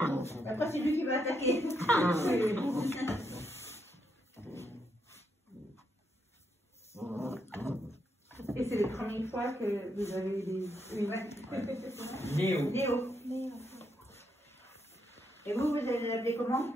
Après, c'est lui qui va attaquer. Et c'est la première fois que vous avez des... Ouais. Néo. Léo. Et vous, vous allez l'appeler comment?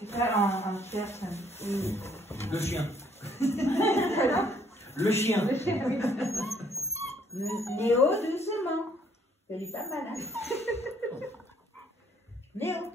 C'est pas en, en perse. Le chien. Le chien. Le chien, oui. Léo, doucement. Ça lui pas mal, hein Léo.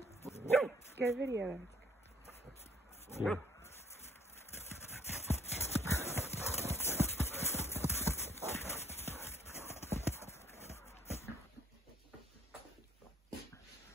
Good video.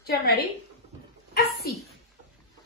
Jim, ready? Assis.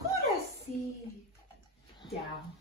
Good assis. Down.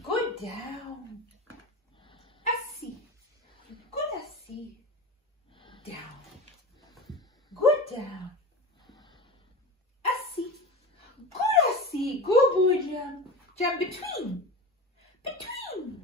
Good down. Assis. Good assis. Down. Good down. Um, Boy, jump. Jump between. Between.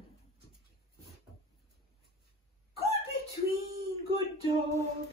Good between. Good dog.